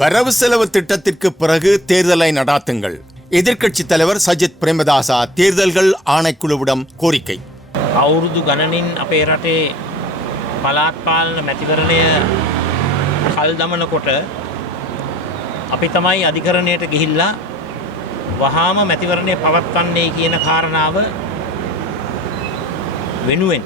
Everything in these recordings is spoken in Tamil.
வரவு செலவு திட்டத்திற்கு பிறகு தேர்தலை நடாத்துங்கள் எதிர்க்கட்சித் தலைவர் சஜித் பிரேமதாசா தேர்தல்கள் ஆணைக்குழுவிடம் கோரிக்கை අවුරුදු ගණනින් අපේ රටේ පලාත් පාලන මැතිවරණය කල් දමනකොට අපි තමයි අධිකරණයට ගිහිල්ලා වහාම මැතිවරණය පවත්වන්නේ කියන කාරණාව වෙනුවෙන්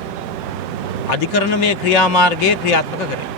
අධිකරණමය ක්‍රියාමාර්ගය ක්‍රියාත්මක කරේ.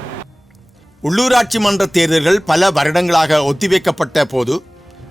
உள்ளூராட்சி மன்ற தேர்தல்கள் பல வருடங்களாக ஒத்திவைக்கப்பட்ட போது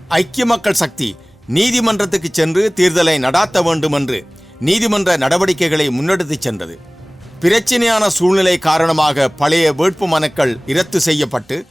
ஐக்கிய மக்கள் சக்தி நீதிமன்றத்துக்கு சென்று தேர்தலை நடாத்த வேண்டும் என்று நீதிமன்ற நடவடிக்கைகளை முன்னெடுத்துச் சென்றது. பிரச்சினையான சூழ்நிலை காரணமாக பழைய வேட்பு மனுக்கள் இரத்து செய்யப்பட்டு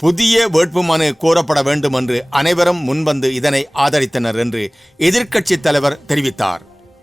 புதிய வேட்புமனு கோரப்பட வேண்டும் என்று அனைவரும் முன்வந்து இதனை ஆதரித்தனர் என்று எதிர்க்கட்சித் தலைவர் தெரிவித்தார்.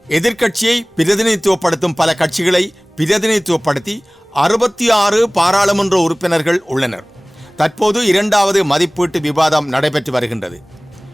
எதிர்க்கட்சியை பிரதிநிதித்துவப்படுத்தும் பல கட்சிகளை பிரதிநிதித்துவப்படுத்தி அறுபத்தி ஆறு பாராளுமன்ற உறுப்பினர்கள் உள்ளனர். தற்போது இரண்டாவது மதிப்பீட்டு விவாதம் நடைபெற்று வருகின்றது.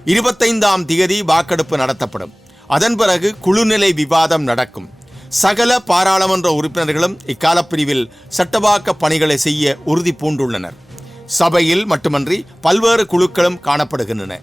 இருபத்தைந்தாம் திகதி வாக்கெடுப்பு நடத்தப்படும். அதன் பிறகு குழுநிலை விவாதம் நடக்கும். சகல பாராளுமன்ற உறுப்பினர்களும் இக்காலப்பிரிவில் சட்டவாக்க பணிகளை செய்ய உறுதி பூண்டுள்ளனர். சபையில் மட்டுமன்றி பல்வேறு குழுக்களும் காணப்படுகின்றன.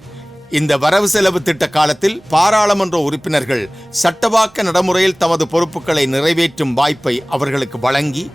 இந்த வரவு செலவு திட்ட காலத்தில் பாராளுமன்ற உறுப்பினர்கள் சட்டவாக்க நடைமுறையில் தமது பொறுப்புகளை நிறைவேற்றும் வாய்ப்பை அவர்களுக்கு வழங்கி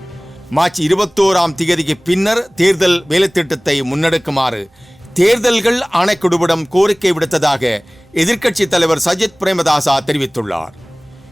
மார்ச் இருபத்தோராம் திகதிக்கு பின்னர் தேர்தல் வேலைத்திட்டத்தை முன்னெடுக்குமாறு தேர்தல்கள் ஆணைக்குழுவிடம் கோரிக்கை விடுத்ததாக எதிர்க்கட்சித் தலைவர் சஜித் பிரேமதாசா தெரிவித்துள்ளார்.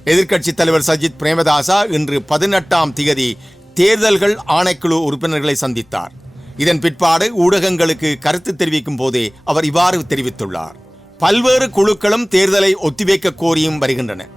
எதிர்க்கட்சித் தலைவர் சஜித் பிரேமதாசா இன்று பதினெட்டாம் திகதி தேர்தல்கள் ஆணைக்குழு உறுப்பினர்களை சந்தித்தார். இதன் பிற்பாடு ஊடகங்களுக்கு கருத்து தெரிவிக்கும் போதே அவர் இவ்வாறு தெரிவித்துள்ளார். பல்வேறு குழுக்களும் தேர்தலை ஒத்திவைக்க கோரியும் வருகின்றன.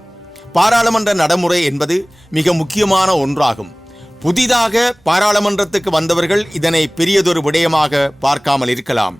பாராளுமன்ற நடைமுறை என்பது மிக முக்கியமான ஒன்றாகும். புதிதாக பாராளுமன்றத்துக்கு வந்தவர்கள் இதனை பெரியதொரு விடயமாக பார்க்காமல் இருக்கலாம்.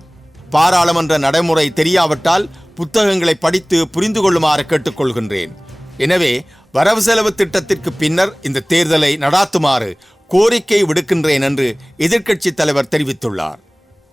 பாராளுமன்ற நடைமுறை தெரியாவிட்டால் புத்தகங்களை படித்து புரிந்து கொள்ளுமாறு கேட்டுக்கொள்கின்றேன். எனவே வரவு செலவு திட்டத்திற்கு பின்னர் இந்த தேர்தலை நடாத்துமாறு கோரிக்கை விடுக்கின்றேன் என்று எதிர்க்கட்சித் தலைவர் தெரிவித்துள்ளார்.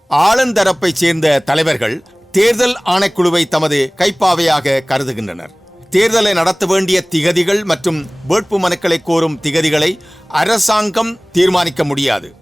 ஆளுந்தரப்பைச் சேர்ந்த தலைவர்கள் தேர்தல் ஆணைக்குழுவை தமது கைப்பாவையாக கருதுகின்றனர். தேர்தலை நடத்த வேண்டிய திகதிகள் மற்றும் வேட்பு மனுக்களை கோரும் திகதிகளை அரசாங்கம் தீர்மானிக்க முடியாது.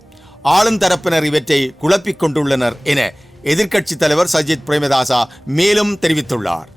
ஆளுந்தரப்பினர் இவற்றை குழப்பிக் கொண்டுள்ளனர் என எதிர்க்கட்சித் தலைவர் சஜித் பிரேமதாசா மேலும் தெரிவித்துள்ளார்.